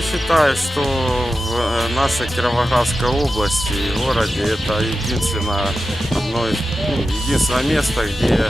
считаю, что в э, нашей Кировоградской области и городе это единственное, одно ну, единственное место, где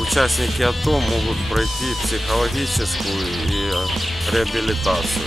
участники АТО могут пройти психологическую и э, реабилитацию.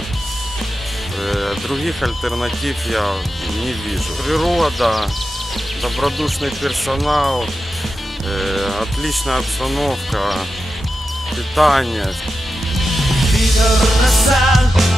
Э, Других альтернатив я не вижу. Природа, добродушный персонал, отличная обстановка, питание, Вітер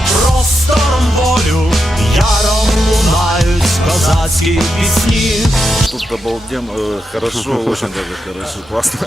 козацькі пісні. Тут обалден, э, хорошо, очень даже хорошо, классно.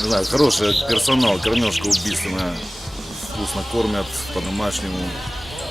Не знаю, хороший персонал, кормежка убийственная. Вкусно кормят, по-домашнему.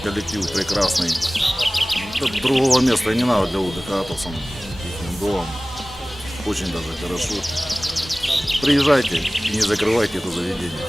Коллектив прекрасный. Тут другого места и не надо для отдыха атовцам, их домом. Очень даже хорошо. Приезжайте и не закрывайте это заведение.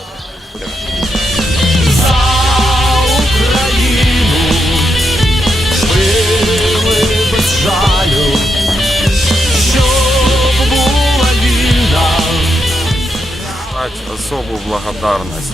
Дать особую благодарность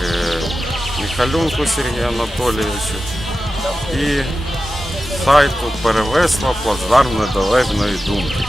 э, Михаленку Сергею Анатольевичу и сайту перевесла плацдарм недалежної думки.